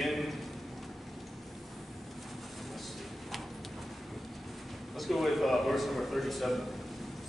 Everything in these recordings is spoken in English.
Let's see. Let's go with uh, verse number 37.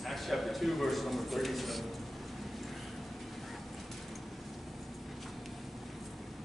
Acts chapter 2, verse number 37.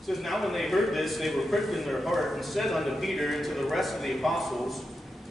It says, Now when they heard this, they were pricked in their heart, and said unto Peter and to the rest of the apostles,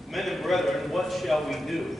Men and brethren, what shall we do?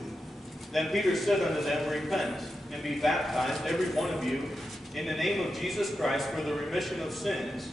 Then Peter said unto them, Repent, and be baptized, every one of you, in the name of Jesus Christ for the remission of sins,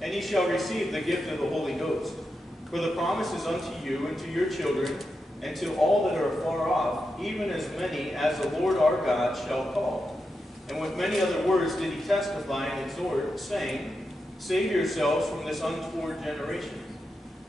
and ye shall receive the gift of the Holy Ghost. For the promise is unto you and to your children, and to all that are far off, even as many as the Lord our God shall call. And with many other words did he testify and exhort, saying, Save yourselves from this untoward generation.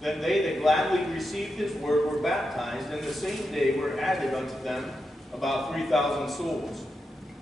Then they that gladly received his word were baptized, and the same day were added unto them about 3,000 souls.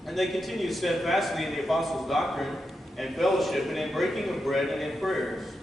And they continued steadfastly in the apostles' doctrine and fellowship, and in breaking of bread and in prayers.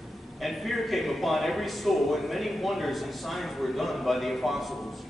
And fear came upon every soul, and many wonders and signs were done by the apostles.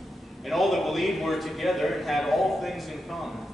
And all that believed were together and had all things in common,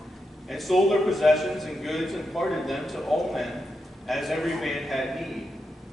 and sold their possessions and goods and parted them to all men, as every man had need.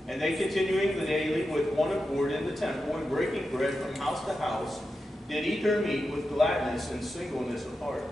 And they continuing the daily with one accord in the temple and breaking bread from house to house, did eat their meat with gladness and singleness of heart,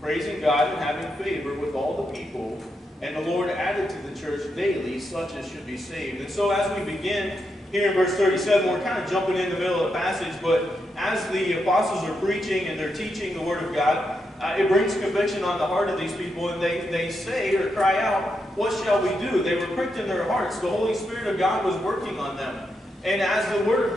praising God and having favor with all the people. And the Lord added to the church daily such as should be saved. And so as we begin here in verse 37, we're kind of jumping in the middle of the passage, but as the apostles are preaching and they're teaching the Word of God, uh, it brings conviction on the heart of these people, and they, they say or cry out, What shall we do? They were pricked in their hearts. The Holy Spirit of God was working on them. And as the Word of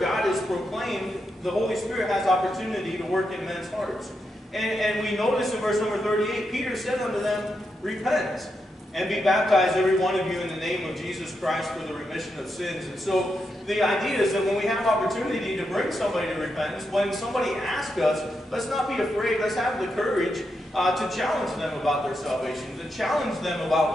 God is proclaimed, the Holy Spirit has opportunity to work in men's hearts. And, and we notice in verse number 38, Peter said unto them, Repent and be baptized, every one of you, in the name of Jesus Christ for the remission of sins. And so the idea is that when we have opportunity to bring somebody to repentance, when somebody asks us, let's not be afraid, let's have the courage uh, to challenge them about their salvation, to challenge them about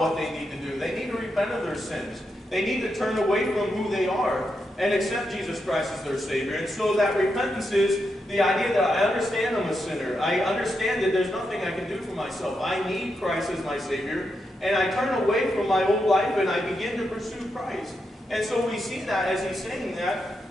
what they need to do. They need to repent of their sins. They need to turn away from who they are and accept Jesus Christ as their Savior. And so that repentance is the idea that I understand I'm a sinner. I understand that there's nothing I can do for myself. I need Christ as my Savior and I turn away from my old life and I begin to pursue Christ. And so we see that as he's saying that,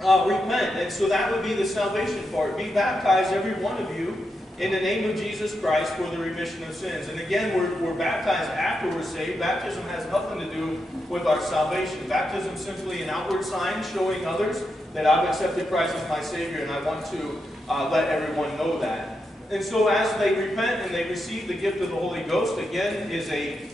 uh, repent. And so that would be the salvation part. Be baptized, every one of you, in the name of Jesus Christ for the remission of sins. And again, we're, we're baptized after we're saved. Baptism has nothing to do with our salvation. Baptism is simply an outward sign showing others that I've accepted Christ as my Savior, and I want to uh, let everyone know that. And so as they repent and they receive the gift of the Holy Ghost, again, is a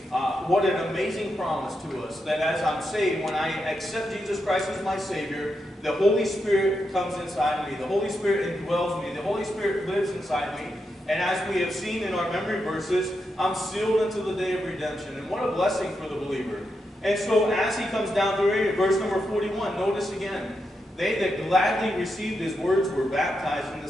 uh, what an amazing promise to us. That as I'm saved, when I accept Jesus Christ as my Savior, the Holy Spirit comes inside me. The Holy Spirit indwells me. The Holy Spirit lives inside me. And as we have seen in our memory verses, I'm sealed until the day of redemption. And what a blessing for the believer. And so as he comes down through verse number 41, notice again, they that gladly received his words were baptized, and the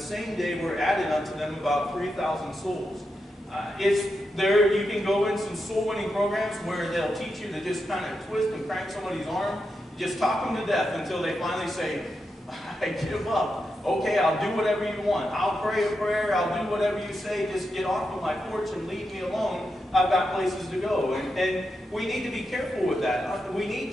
same day were added unto them about 3,000 souls. Uh, it's there. You can go in some soul winning programs where they'll teach you to just kind of twist and crank somebody's arm, just talk them to death until they finally say, "I give up." Okay, I'll do whatever you want. I'll pray a prayer. I'll do whatever you say. Just get off of my porch and leave me alone. I've got places to go. And, and we need to be careful with that. Uh, we need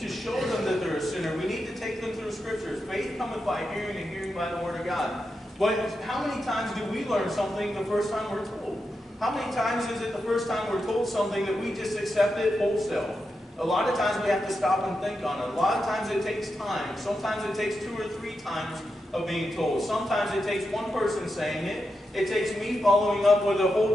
to show them that they're a sinner. We need to take them through Scriptures. Faith cometh by hearing, and hearing by the Word of God. But how many times do we learn something the first time we're told? How many times is it the first time we're told something that we just accept it wholesale? A lot of times we have to stop and think on it. A lot of times it takes time. Sometimes it takes two or three times of being told. Sometimes it takes one person saying it. It takes me following up with a whole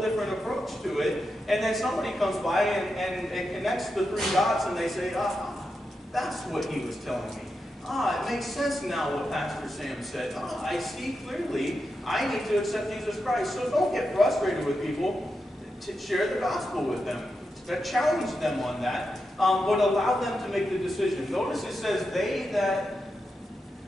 different approach to it. And then somebody comes by and, and, connects the three dots and they say, ah, that's what he was telling me. Ah, it makes sense now what Pastor Sam said. Ah, I see clearly I need to accept Jesus Christ. So don't get frustrated with people. To share the gospel with them. To challenge them on that. Um, but allow them to make the decision. Notice it says, they that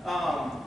um,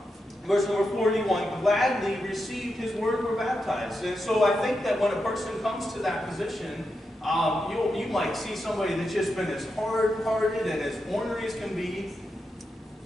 verse number 41, gladly received his word were baptized. And so I think that when a person comes to that position, um, you you might see somebody that's just been as hard-hearted and as ornery as can be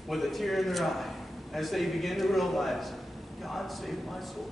with a tear in their eye as they begin to realize, God saved my soul.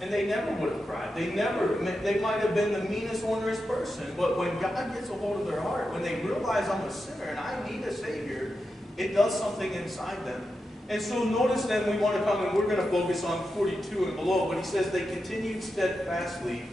And they never would have cried. They never, they might have been the meanest, orneriest person. But when God gets a hold of their heart, when they realize I'm a sinner and I need a Savior, it does something inside them. And so notice then we want to come and we're going to focus on 42 and below, but he says they continued steadfastly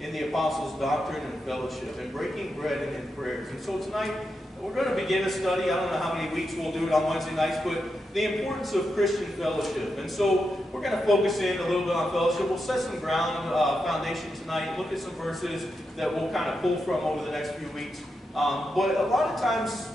in the apostles' doctrine and fellowship, and breaking bread and in prayers. And so tonight, we're going to begin a study. I don't know how many weeks we'll do it on Wednesday nights, but the importance of Christian fellowship. And so we're going to focus in a little bit on fellowship. We'll set some ground uh, foundation tonight, look at some verses that we'll kind of pull from over the next few weeks. Um, but a lot of times,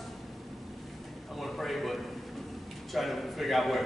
I want to pray, but trying to figure out where.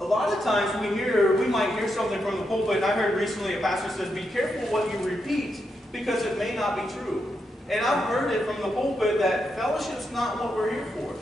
A lot of times we hear, we might hear something from the pulpit, and I heard recently a pastor says, be careful what you repeat, because it may not be true. And I've heard it from the pulpit that fellowship's not what we're here for.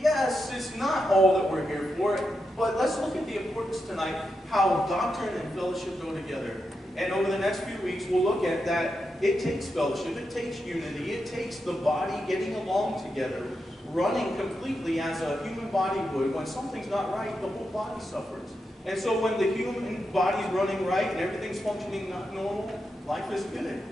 Yes, it's not all that we're here for, but let's look at the importance tonight, how doctrine and fellowship go together. And over the next few weeks, we'll look at that it takes fellowship, it takes unity, it takes the body getting along together, running completely as a human body would. When something's not right, the whole body suffers. And so when the human body's running right and everything's functioning not normal, life is good.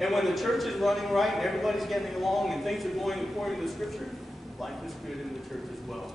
And when the church is running right and everybody's getting along and things are going according to the Scripture, life is good in the church as well.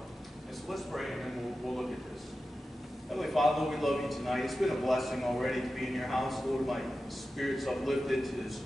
And so let's pray and then we'll, we'll look at this. Heavenly Father, we love you tonight. It's been a blessing already to be in your house, Lord. My spirit's uplifted to this,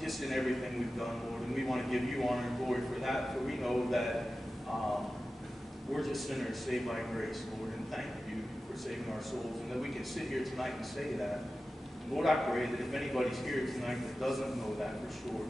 just in everything we've done, Lord. And we want to give you honor and glory for that, for we know that um, we're just sinners saved by grace, Lord. And thank you for saving our souls, and that we can sit here tonight and say that. Lord, I pray that if anybody's here tonight that doesn't know that for sure,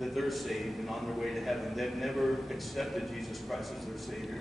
that they're saved and on their way to heaven, they've never accepted Jesus Christ as their Savior,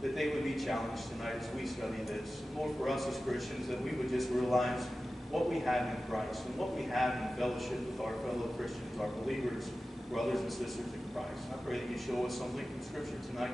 that they would be challenged tonight as we study this. Lord, for us as Christians, that we would just realize what we have in Christ and what we have in fellowship with our fellow Christians, our believers, brothers and sisters in Christ. I pray that you show us something from Scripture tonight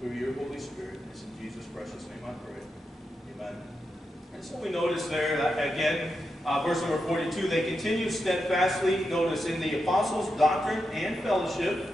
through your Holy Spirit. It's in Jesus' precious name I pray. Amen. And so we notice there, again, uh, verse number 42, they continue steadfastly, notice, in the apostles' doctrine and fellowship,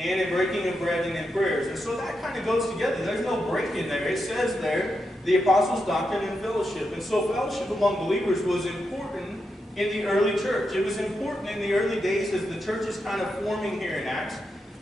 and in breaking of bread and in prayers. And so that kind of goes together. There's no break in there. It says there, the apostles' doctrine and fellowship. And so fellowship among believers was important in the early church. It was important in the early days as the church is kind of forming here in Acts.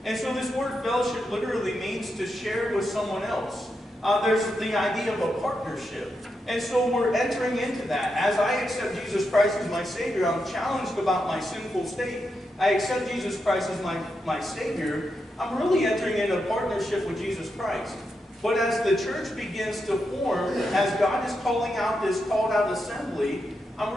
And so this word fellowship literally means to share with someone else. Uh, there's the idea of a partnership. And so we're entering into that. As I accept Jesus Christ as my Savior, I'm challenged about my sinful state. I accept Jesus Christ as my, my Savior. I'm really entering into a partnership with Jesus Christ. But as the church begins to form, as God is calling out this called out assembly, I'm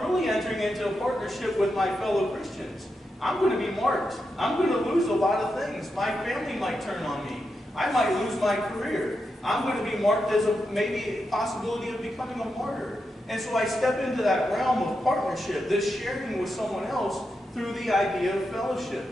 really entering into a partnership with my fellow Christians. I'm going to be marked. I'm going to lose a lot of things. My family might turn on me. I might lose my career. I'm going to be marked as a maybe possibility of becoming a martyr. And so I step into that realm of partnership, this sharing with someone else through the idea of fellowship.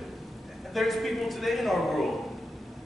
There's people today in our world,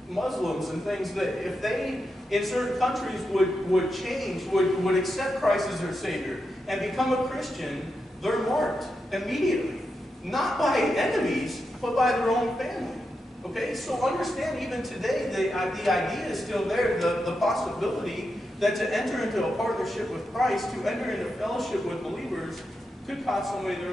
Muslims and things, that if they, in certain countries, would, would change, would, would accept Christ as their Savior and become a Christian, they're marked immediately. Not by enemies, but by their own family. Okay, so understand even today the, uh, the idea is still there, the, the possibility that to enter into a partnership with Christ, to enter into fellowship with believers, could cost somebody their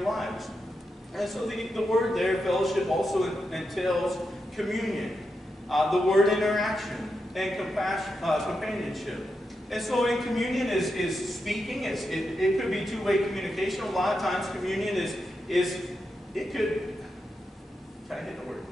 lives. And so the, the word there, fellowship, also entails communion, uh, the word interaction, and uh, companionship. And so in communion is, is speaking, it's, it, it could be two-way communication. A lot of times communion is, is it could, try to hit the word,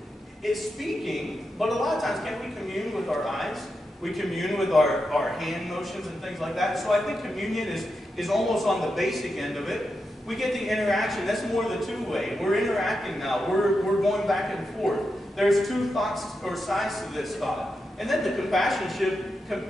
is speaking, but a lot of times can't we commune with our eyes? We commune with our, our hand motions and things like that. So I think communion is, is almost on the basic end of it. We get the interaction. That's more the two-way. We're interacting now. We're, we're going back and forth. There's two thoughts or sides to this thought. And then the companionship, com,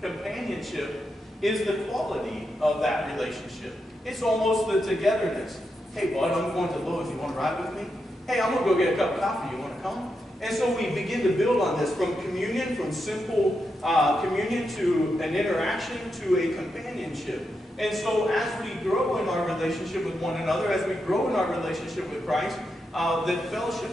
companionship is the quality of that relationship. It's almost the togetherness. Hey, bud, I'm going to Lowe's. You want to ride with me? Hey, I'm going to go get a cup of coffee. You want to come? And so we begin to build on this from communion, from simple uh, communion to an interaction to a companionship. And so as we grow in our relationship with one another, as we grow in our relationship with Christ, uh, the fellowship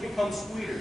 becomes sweeter.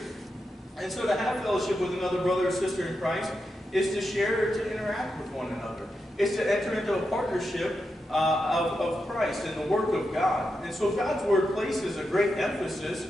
And so to have fellowship with another brother or sister in Christ is to share, to interact with one another. It's to enter into a partnership uh, of, of Christ and the work of God. And so God's Word places a great emphasis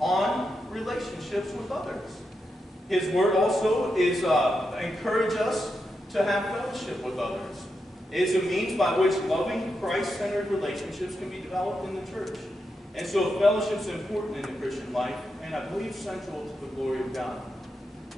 on relationships with others. His word also is uh, encourage us to have fellowship with others. It's a means by which loving, Christ-centered relationships can be developed in the church. And so fellowship is important in the Christian life, and I believe central to the glory of God.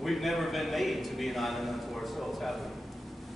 We've never been made to be an island unto ourselves, have we?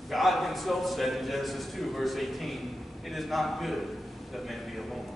God himself said in Genesis 2, verse 18, It is not good that man be alone.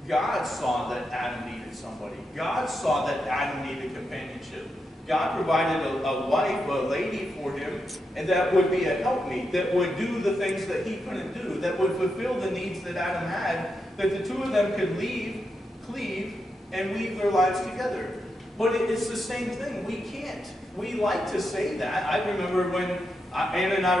God saw that Adam needed somebody. God saw that Adam needed companionship. God provided a, a, wife, a lady for him, and that would be a helpmeet, that would do the things that he couldn't do, that would fulfill the needs that Adam had, that the two of them could leave, cleave, and weave their lives together. But it, it's the same thing. We can't. We like to say that. I remember when I, Anna and I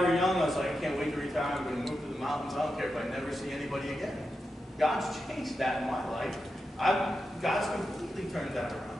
were young, I was like, I can't wait to retire. I'm going to move to the mountains. I don't care if I never see anybody again. God's changed that in my life. I've, God's completely turned that around.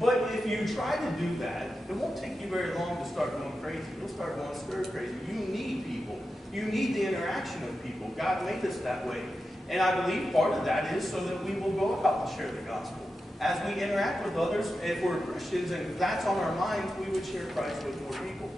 But if you try to do that, it won't take you very long to start going crazy. You'll start going stir crazy. You need people. You need the interaction of people. God made us that way. And I believe part of that is so that we will go out and share the gospel. As we interact with others, if we're Christians and that's on our minds, we would share Christ with more people.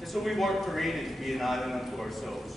And so we weren't created to be an island unto ourselves.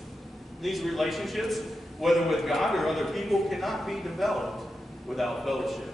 These relationships, whether with God or other people, cannot be developed without fellowship.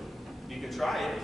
You can try it,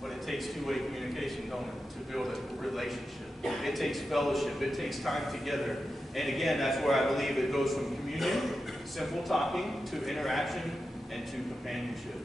but it takes two-way communication, don't it, to build a relationship. It takes fellowship. It takes time together. And again, that's where I believe it goes from communion, simple talking, to interaction, and to companionship.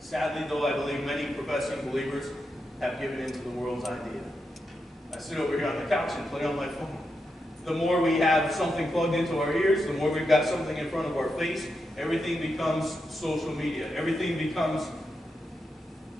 Sadly, though, I believe many professing believers have given in to the world's idea. I sit over here on the couch and play on my phone. The more we have something plugged into our ears, the more we've got something in front of our face, everything becomes social media. Everything becomes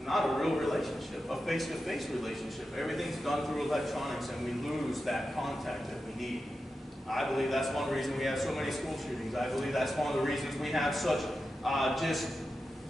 not a real relationship, a face-to-face -face relationship. Everything's done through electronics and we lose that contact that we need. I believe that's one reason we have so many school shootings. I believe that's one of the reasons we have such uh, just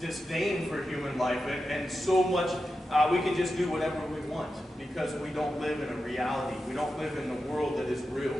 disdain for human life and, and so much uh, we can just do whatever we want because we don't live in a reality. We don't live in the world that is real.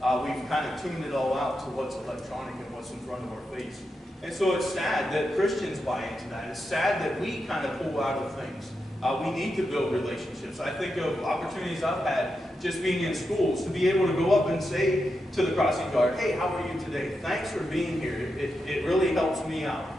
Uh, we've kind of tuned it all out to what's electronic and what's in front of our face. And so it's sad that Christians buy into that. It's sad that we kind of pull out of things. Uh, we need to build relationships. I think of opportunities I've had just being in schools to be able to go up and say to the crossing guard, hey, how are you today? Thanks for being here. It, it really helps me out.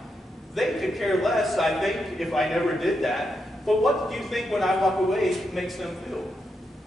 They could care less, I think, if I never did that. But what do you think when I walk away makes them feel?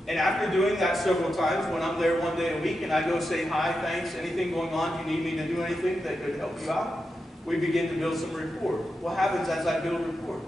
And after doing that several times, when I'm there one day a week and I go say, hi, thanks, anything going on, do you need me to do anything that could help you out? we begin to build some rapport. What happens as I build rapport?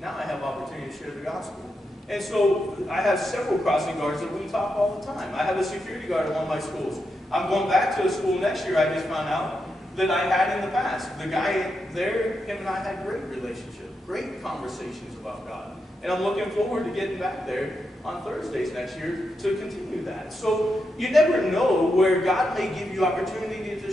Now I have opportunity to share the gospel. And so I have several crossing guards that we talk all the time. I have a security guard at one of my schools. I'm going back to a school next year, I just found out, that I had in the past. The guy there, him and I had great relationship, great conversations about God. And I'm looking forward to getting back there on Thursdays next year to continue that. So you never know where God may give you opportunity to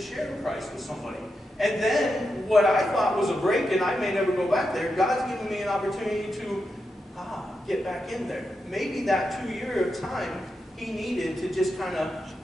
share Christ with somebody. And then what I thought was a break, and I may never go back there, God's given me an opportunity to ah, get back in there. Maybe that two year of time he needed to just kind of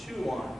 chew on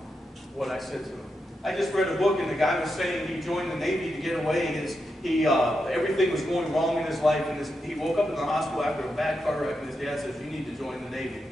what I said to him. I just read a book, and the guy was saying he joined the Navy to get away. His, he, uh, everything was going wrong in his life, and his, he woke up in the hospital after a bad car wreck, and his dad says, you need to join the Navy.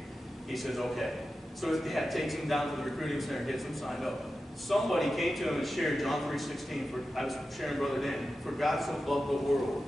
He says, okay. So his dad takes him down to the recruiting center and gets him signed up somebody came to him and shared John 3.16, for, I was sharing Brother Dan, for God so loved the world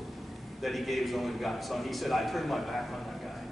that he gave his only begotten son. He said, I turned my back on that guy.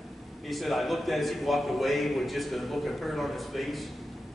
He said, I looked at as he walked away with just a look of hurt on his face.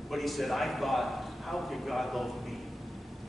But he said, I thought, how could God love me?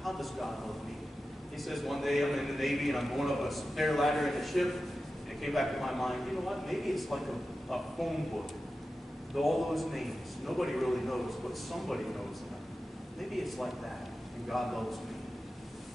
How does God love me? He says, one day I'm in the Navy and I'm going up a stair ladder in a ship. And it came back to my mind, you know what? Maybe it's like a, a phone book. All those names. Nobody really knows, but somebody knows them. Maybe it's like that, and God loves me.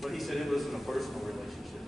But he said it wasn't a personal relationship.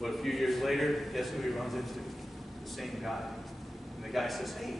But a few years later, guess who he runs into? The same guy. And the guy says, hey,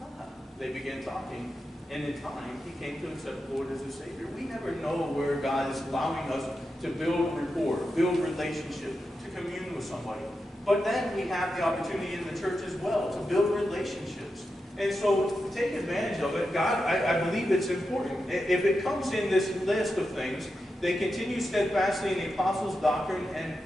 ah. they begin talking, and in time, he came to accept the Lord as his Savior. We never know where God is allowing us to build rapport, build relationship, to commune with somebody. But then we have the opportunity in the church as well to build relationships. And so take advantage of it. God, I, I, believe it's important. If it comes in this list of things, they continue steadfastly in the apostles' doctrine and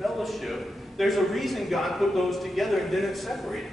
fellowship. There's a reason God put those together and didn't separate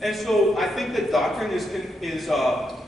And so I think that doctrine is, is, uh,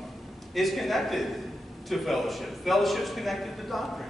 is connected to fellowship. Fellowship's connected to doctrine.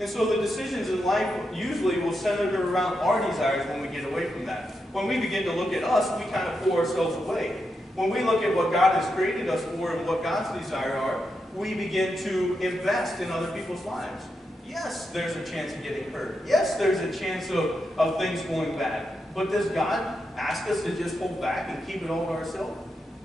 And so the decisions in life usually will center around our desires when we get away from that. When we begin to look at us, we kind of pull ourselves away. When we look at what God has created us for and what God's desires are, we begin to invest in other people's lives. Yes, there's a chance of getting hurt. Yes, there's a chance of, of things going bad. But does God ask us to just hold back and keep it all to ourselves?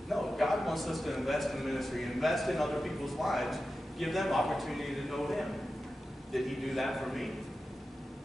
No, God wants us to invest in ministry, invest in other people's lives, give them opportunity to know Him. Did He do that for me?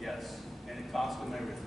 Yes. And it cost Him everything.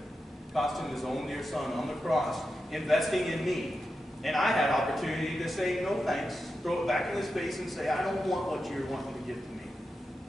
It cost Him His own dear Son on the cross, investing in me. And I had opportunity to say, no thanks, throw it back in His face and say, I don't want what you're wanting to give to me.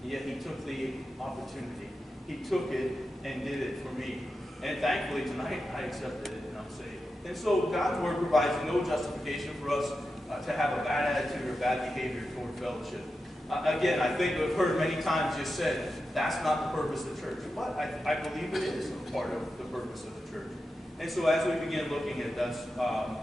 And yet He took the opportunity. He took it and did it for me. And thankfully tonight I accepted it and I'm saved. And so God's Word provides no justification for us uh, to have a bad attitude or bad behavior toward fellowship. Uh, again, I think we've heard many times just said, that's not the purpose of the church. But I, I believe it is a part of the purpose of the church. And so as we begin looking at this, um,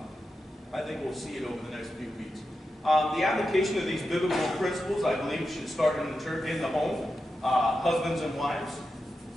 I think we'll see it over the next few weeks. Um, the application of these biblical principles, I believe, should start in the church, in the home. Uh, husbands and wives,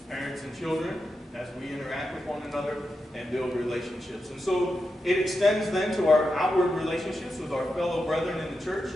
parents and children, as we interact with one another and build relationships. And so it extends then to our outward relationships with our fellow brethren in the church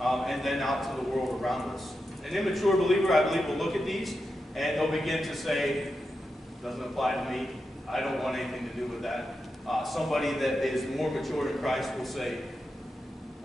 um, and then out to the world around us. An immature believer, I believe, will look at these and they'll begin to say, doesn't apply to me. I don't want anything to do with that. Uh, somebody that is more mature in Christ will say,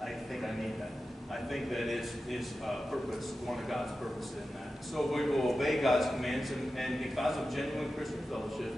I think I need that. I think that is, is uh, purpose, one of God's purposes in that. So we will obey God's commands, and, and because of genuine Christian fellowship,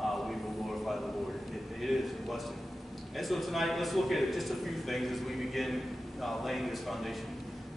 uh, we will glorify the Lord. It, it is a blessing. And so tonight, let's look at just a few things as we begin uh, laying this foundation.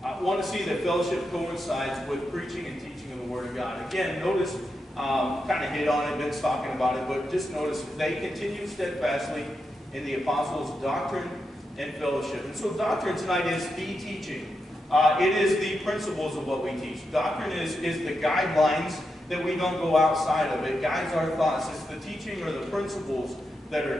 I want to see that fellowship coincides with preaching and teaching of the Word of God. Again, notice, um, kind of hit on it, Ben's talking about it, but just notice they continue steadfastly in the apostles' doctrine and fellowship. And so doctrine tonight is the teaching. Uh, it is the principles of what we teach. Doctrine is, is the guidelines that we don't go outside of. It guides our thoughts. It's the teaching or the principles that are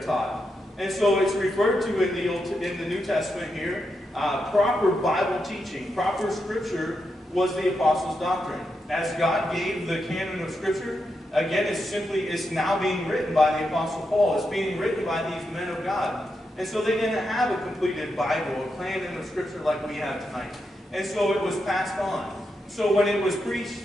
taught. And so it's referred to in the, Old, in the New Testament here. Uh, proper Bible teaching, proper Scripture was the Apostles' doctrine. As God gave the canon of Scripture, again, it's simply, it's now being written by the Apostle Paul. It's being written by these men of God. And so they didn't have a completed Bible, a canon of Scripture like we have tonight. And so it was passed on. So when it was preached,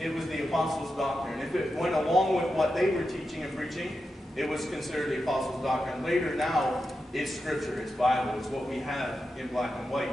it was the apostles' doctrine. If it went along with what they were teaching and preaching, it was considered the apostles' doctrine. Later now, it's Scripture, it's Bible, it's what we have in black and white.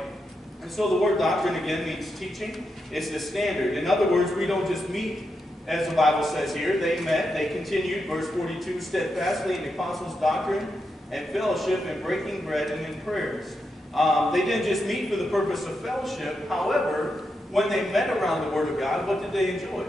And so the word doctrine again means teaching. It's the standard. In other words, we don't just meet, as the Bible says here. They met, they continued, verse 42, steadfastly in the apostles' doctrine and fellowship and breaking bread and in prayers. Um, they didn't just meet for the purpose of fellowship. However, when they met around the Word of God, what did they enjoy?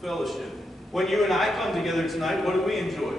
Fellowship. When you and I come together tonight, what do we enjoy?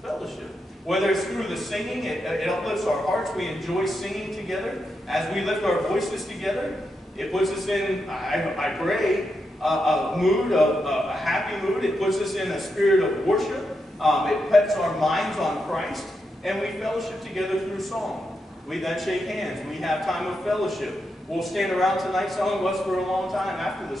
Fellowship. Whether it's through the singing, it, it uplifts our hearts. We enjoy singing together. As we lift our voices together, it puts us in, I, I pray, a, a mood, of, a, a, happy mood. It puts us in a spirit of worship. Um, it pets our minds on Christ and we fellowship together through song. We then shake hands. We have time of fellowship. We'll stand around tonight, some of us for a long time after the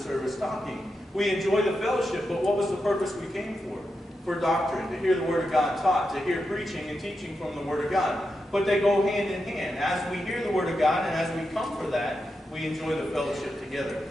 service talking. We enjoy the fellowship, but what was the purpose we came for? For doctrine, to hear the Word of God taught, to hear preaching and teaching from the Word of God. But they go hand in hand. As we hear the Word of God and as we come for that, we enjoy the fellowship together.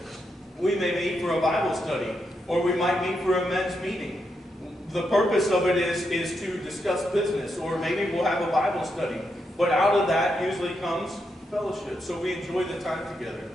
We may meet for a Bible study, or we might meet for a men's meeting the purpose of it is, is to discuss business, or maybe we'll have a Bible study. But out of that usually comes fellowship. So we enjoy the time together.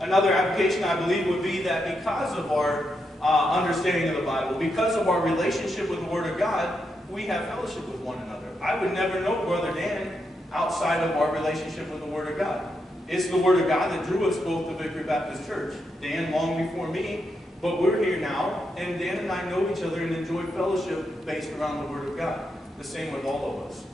Another application, I believe, would be that because of our uh, understanding of the Bible, because of our relationship with the Word of God, we have fellowship with one another. I would never know Brother Dan outside of our relationship with the Word of God. It's the Word of God that drew us both to Victory Baptist Church. Dan, long before me, but we're here now, and Dan and I know each other and enjoy fellowship based around the Word of God. The same with all of us.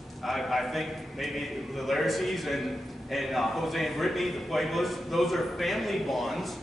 I, I think maybe the Larices and, and uh, Jose and Brittany, the Pueblos, those are family bonds.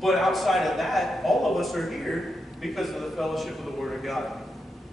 But outside of that, all of us are here because of the fellowship of the Word of God.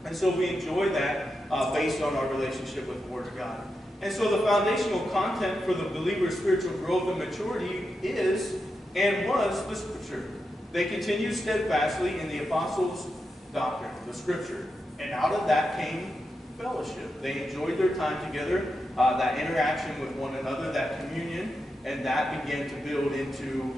And so we enjoy that uh, based on our relationship with the Word of God. And so the foundational content for the believer's spiritual growth and maturity is and was the Scripture. They continued steadfastly in the apostles' doctrine, the Scripture. And out of that came fellowship. They enjoyed their time together, uh, that interaction with one another, that communion, and that began to build into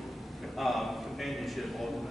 um, companionship ultimately.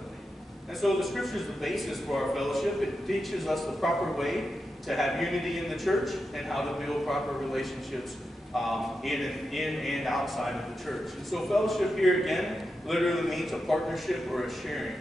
And so the Scripture is the basis for our fellowship. It teaches us the proper way to have unity in the church and how to build proper relationships um, in, and, in and outside of the church. And so fellowship here again literally means a partnership or a sharing.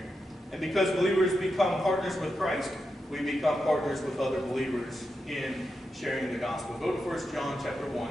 And because believers become partners with Christ, we become partners with other believers in sharing the gospel. Go to 1 John chapter 1.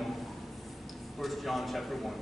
1 John chapter 1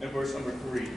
and verse number 3.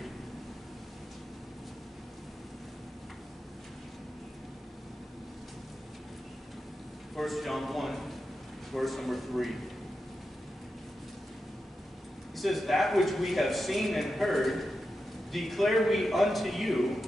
First John 1, verse number 3. He says, That which we have seen and heard, declare we unto you,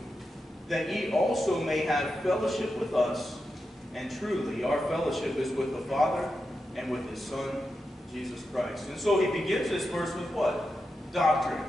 that ye also may have fellowship with us. And truly, our fellowship is with the Father and with his Son, Jesus Christ. And so he begins this verse with what? Doctrine.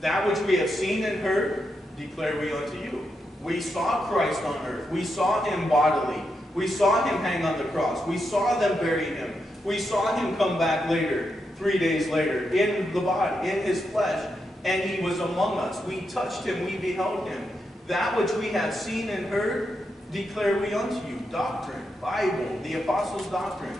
That which we have seen and heard, declare we unto you. We saw Christ on earth. We saw him bodily. We saw him hang on the cross. We saw them bury him. We saw him come back later, three days later, in the body, in his flesh, and he was among us. We touched him. We beheld him. That which we have seen and heard, declare we unto you. Doctrine, Bible, the apostles' doctrine.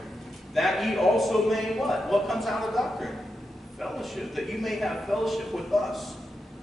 That ye also may what? What comes out of doctrine? Fellowship. That you may have fellowship with us.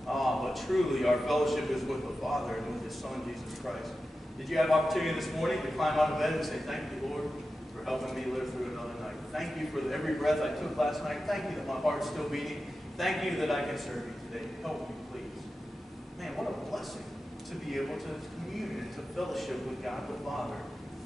Ah, but truly our fellowship is with the Father and with his Son, Jesus Christ. Did you have opportunity this morning to climb out of bed and say, thank you, Lord, for helping me live through another night. Thank you for every breath I took last night. Thank you that my heart's still beating. Thank you that I can serve you today. Help me, please. Man, what a blessing to be able to commune and to fellowship with God the Father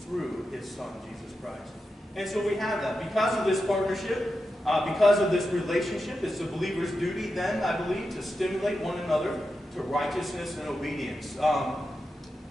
through his Son, Jesus Christ. And so we have that. Because of this partnership, uh, because of this relationship, it's the believer's duty then, I believe, to stimulate one another to righteousness and obedience. Um,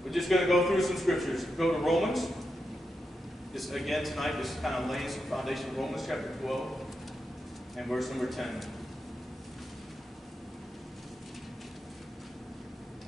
we're just going to go through some scriptures. Go to Romans. This, again, tonight, is kind of laying some foundation. Romans chapter 12 and verse number 10.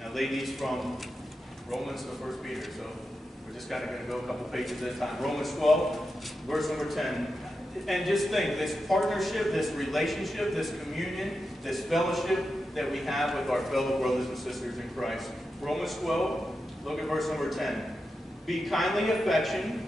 Now, ladies, from Romans to First Peter. So we're just kind of going to go a couple pages at a time. Romans 12, verse number 10. And just think, this partnership, this relationship, this communion, this fellowship that we have with our fellow brothers and sisters in Christ. Romans 12, look at verse number 10. Be kindly affection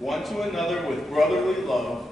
one to another with brotherly love,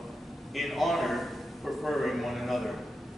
in honor, preferring one another.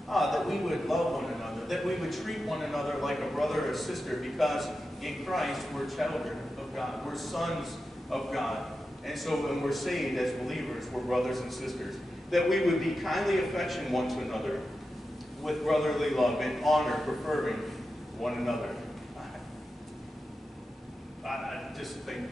Ah, that we would love one another, that we would treat one another like a brother or sister, because in Christ we're children of God. We're sons of God. And so when we're saved as believers, we're brothers and sisters. That we would be kindly affection one to another with brotherly love and honor, preferring one another. I, I just think,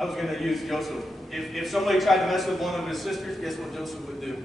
I was going to use Joseph. If, if somebody tried to mess with one of his sisters, guess what Joseph would do?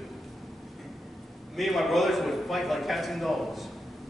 Me and my brothers would fight like cats and dogs.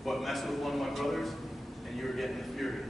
But mess with one of my brothers, and you're getting the fury.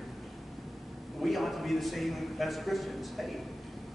We ought to be the same as Christians. Hey,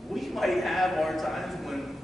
we might have our times when,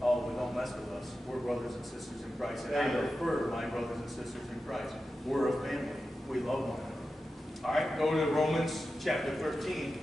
oh, we don't mess with us. We're brothers and sisters in Christ. And I prefer my brothers and sisters in Christ. We're a family. We love one another. All right, go to Romans chapter 13,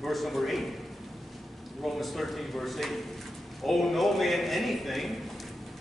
verse number 8. Romans 13, verse 8. Owe no man anything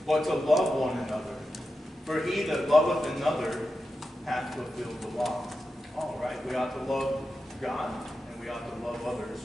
but to love one another. For he that loveth another hath fulfilled the law. All right, we ought to love God and we ought to love others.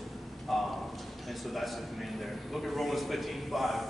Um, and so that's the command there. Look at Romans 15, 5.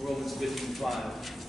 Romans 15, 5.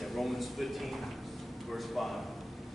Yeah, Romans 15, verse 5.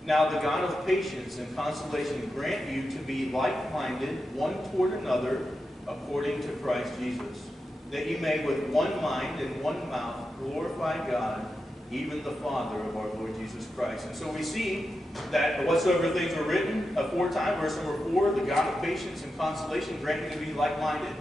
Now the God of patience and consolation grant you to be like-minded one toward another according to Christ Jesus, that you may with one mind and one mouth glorify God, even the Father of our Lord Jesus Christ. And so we see that whatsoever things were written aforetime, verse number four, the God of patience and consolation grant you to be like-minded.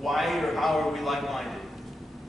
Why or how are we like-minded?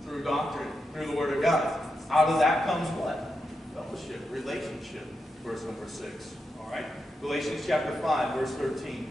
Through doctrine, through the Word of God. Out of that comes what? Fellowship, relationship verse number 6. All right? Galatians chapter 5, verse 13.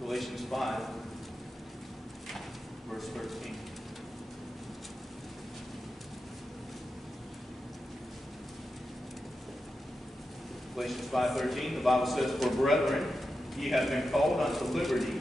Galatians 5, verse 13. Galatians 5.13, the Bible says, For brethren, ye have been called unto liberty.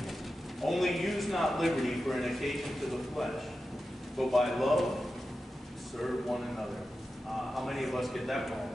Only use not liberty for an occasion to the flesh, but by love serve one another. Uh, how many of us get that wrong?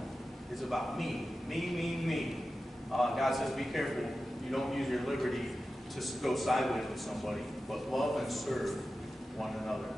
It's about me, me, me, me. Uh, God says, be careful. You don't use your liberty to go sideways with somebody, but love and serve one another.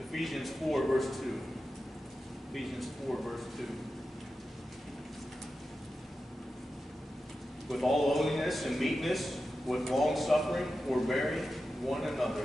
Ephesians 4, verse 2. Ephesians 4, verse 2. With all lowliness and meekness, with long suffering, forbearing one another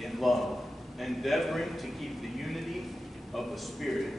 in love, endeavoring to keep the unity of the Spirit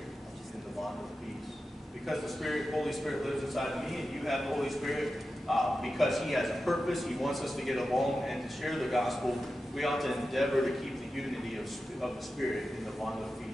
in the bond of peace. Because the Spirit, Holy Spirit lives inside of me, and you have the Holy Spirit, uh, because He has a purpose, He wants us to get along and to share the gospel, we ought to endeavor to keep the unity of, of the Spirit in the bond of peace.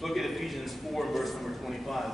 Look at Ephesians 4, verse number 25.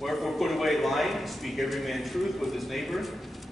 Wherefore put away lying, speak every man truth with his neighbor,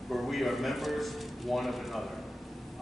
for we are members one of another.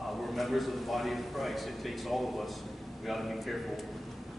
Uh, we're members of the body of Christ. It takes all of us. We ought to be careful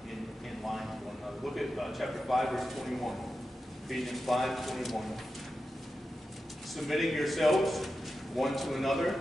in, in line with one another. Look at uh, chapter 5, verse 21. Ephesians 5, 21. Submitting yourselves one to another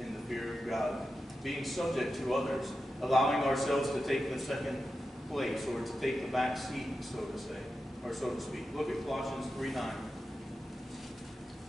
in the fear of God. Being subject to others. Allowing ourselves to take the second place or to take the back seat, so to say or so to speak. Look at Colossians 3 9.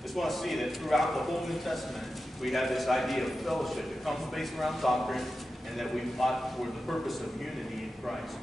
Just want to see that throughout the whole New Testament, we have this idea of fellowship. It comes based around doctrine, and that we fought for the purpose of unity in Christ.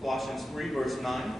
Colossians 3, verse 9.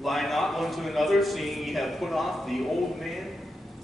Lie not one to another, seeing ye have put off the old man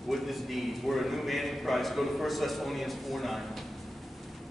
with his deeds. We're a new man in Christ. Go to 1 Thessalonians 4 9.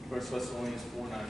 1 Thessalonians 4 9.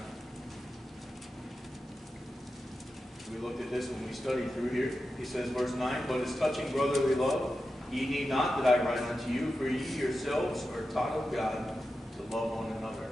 We looked at this when we studied through here. He says, verse 9, But as touching brotherly love, ye need not that I write unto you, for ye yourselves are taught of God to love one another.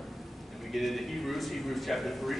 And we get into Hebrews, Hebrews chapter 3.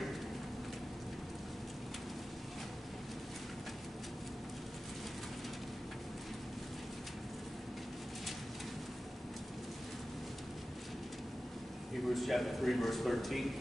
Hebrews chapter 3, verse 13.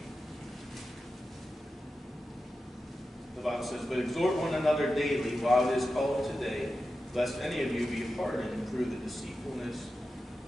The Bible says, But exhort one another daily while it is called today, lest any of you be hardened through the deceitfulness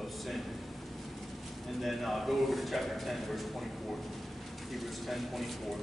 of sin. And then uh, go over to chapter 10, verse 24. Hebrews 10, 24.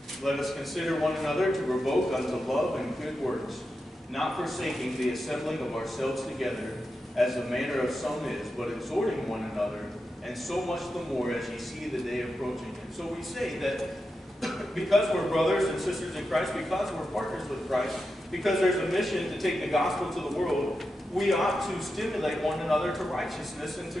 Let us consider one another to provoke unto love and good works, not forsaking the assembling of ourselves together, as the manner of some is, but exhorting one another, and so much the more as ye see the day approaching. And so we say that because we're brothers and sisters in Christ, because we're partners with Christ, because there's a mission to take the gospel to the world, we ought to stimulate one another to righteousness and to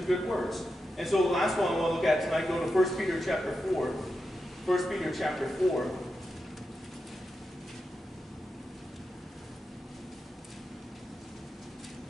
good works. And so the last one I want to look at tonight, go to 1 Peter chapter 4. 1 Peter chapter 4.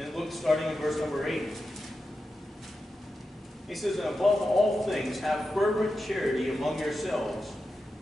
And look starting in verse number 8. He says, And above all things, have fervent charity among yourselves,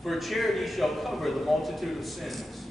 for charity shall cover the multitude of sins.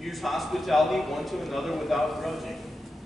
Use hospitality one to another without grudging.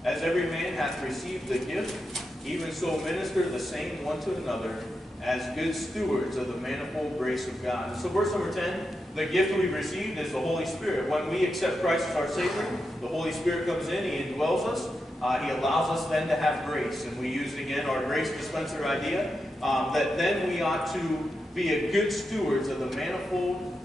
As every man hath received the gift, even so minister the same one to another, as good stewards of the manifold grace of God. So verse number 10, the gift we've received is the Holy Spirit. When we accept Christ as our Savior, the Holy Spirit comes in, He indwells us, uh, he allows us then to have grace. And we use again our grace dispenser idea um, that then we ought to be a good stewards of the manifold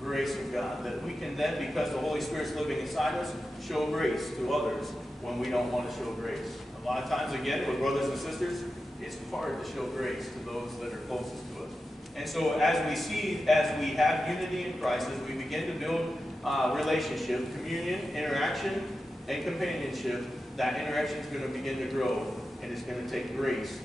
grace of God. That we can then, because the Holy Spirit's living inside us, show grace to others when we don't want to show grace. A lot of times, again, with brothers and sisters, it's hard to show grace to those that are closest to us. And so as we see, as we have unity in Christ, as we begin to build uh, relationship, communion, interaction, and companionship, that interaction is going to begin to grow, and it's going to take grace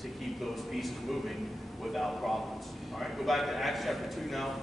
to keep those pieces moving without problems. All right, go back to Acts chapter 2 now,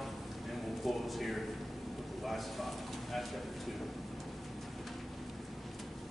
and we'll close here with the last spot. Acts chapter 2.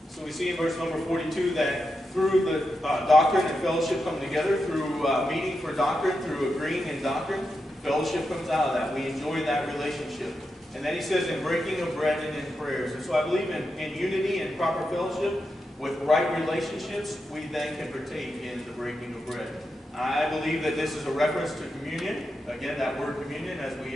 So we see in verse number 42 that through the uh, doctrine and fellowship come together, through uh, meeting for doctrine, through agreeing in doctrine, fellowship comes out of that. We enjoy that relationship. And then he says in breaking of bread and in prayers. And so I believe in, in unity and proper fellowship, with right relationships, we then can partake in the breaking of bread. I believe that this is a reference to communion. Again, that word communion as we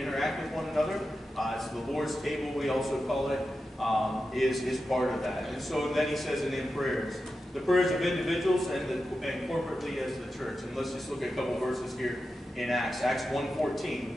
interact with one another. Uh, it's the Lord's table, we also call it. um, is, is part of that. And so then he says, and in prayers. The prayers of individuals and, the, and corporately as the church. And let's just look at a couple verses here in Acts. Acts 1.14.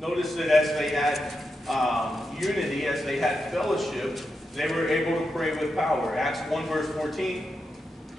Notice that as they had um, unity, as they had fellowship, they were able to pray with power. Acts 1 verse 14,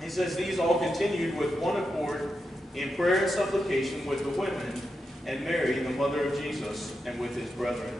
he says, These all continued with one accord in prayer and supplication with the women and Mary, the mother of Jesus, and with his brethren.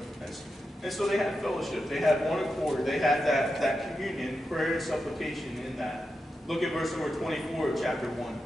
And so they had fellowship. They had one accord. They had that, that communion, prayer and supplication in that. Look at verse number 24 of chapter 1. It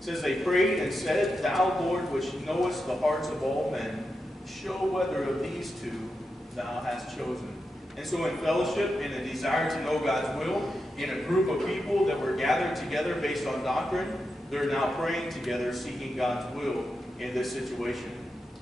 says, They prayed and said, Thou, Lord, which knowest the hearts of all men, show whether of these two thou hast chosen. And so in fellowship, in a desire to know God's will, in a group of people that were gathered together based on doctrine, they're now praying together, seeking God's will in this situation.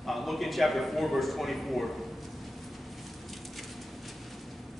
Uh, look in chapter 4, verse 24.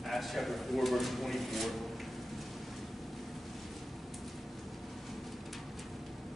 Acts chapter 4, verse 24.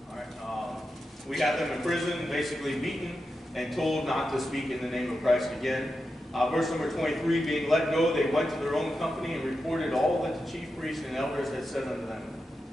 All right. Um, we had them in prison, basically beaten and told not to speak in the name of Christ again. Uh, verse number 23, being let go, they went to their own company and reported all that the chief priests and elders had said unto them.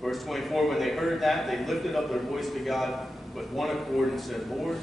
Verse 24, when they heard that, they lifted up their voice to God with one accord and said, Lord,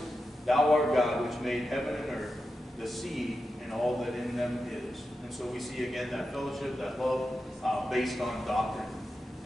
thou art God which made heaven and earth, the sea, and all that in them is. And so we see again that fellowship, that love uh, based on doctrine.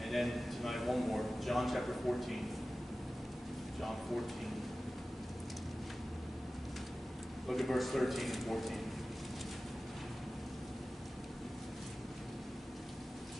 And then tonight, one more, John chapter 14. John 14. Look at verse 13 and 14.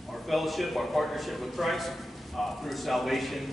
Our fellowship, our partnership with Christ uh, through salvation.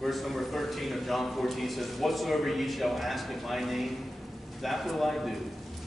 Verse number 13 of John 14 says, Whatsoever ye shall ask in my name, that will I do,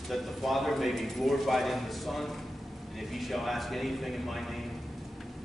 that the Father may be glorified in the Son. And if ye shall ask anything in my name,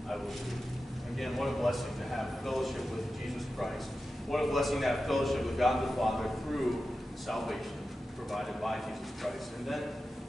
I will do. Again, what a blessing to have fellowship with Jesus Christ. What a blessing to have fellowship with God the Father through salvation provided by Jesus Christ. And then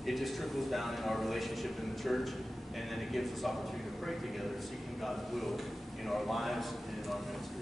it just trickles down in our relationship in the church, and then it gives us opportunity pray together, seeking God's will in our lives and in our ministry.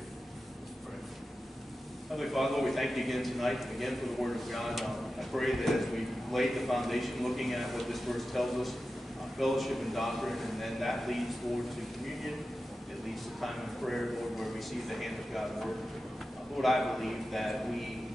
Heavenly Father, we thank you again tonight, and again for the Word of God. Um, I pray that as we lay the foundation, looking at what this verse tells us, uh, fellowship and doctrine, and then that leads, Lord, to communion. It leads to time of prayer, Lord, where we see the hand of God work. Uh, Lord, I believe that we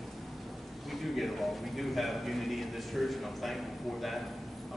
we do get along. We do have unity in this church, and I'm thankful for that.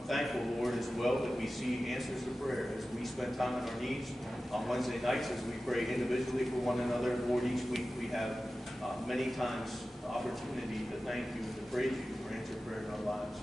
Thankful, Lord, as well that we see answers to prayer as we spend time on our knees on Wednesday nights as we pray individually for one another. Lord, each week we have uh, many times opportunity to thank you and to praise you for answered prayer in our lives.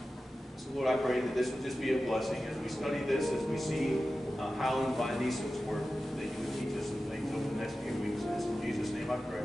So, Lord, I pray that this would just be a blessing as we study this, as we see uh, how and why these things work, that you would teach us some things over the next few weeks. And it's in Jesus' name I pray.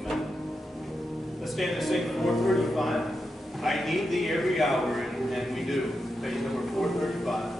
Amen. Let's stand and sing 435. I need thee every hour, and, and we do. Page number 435.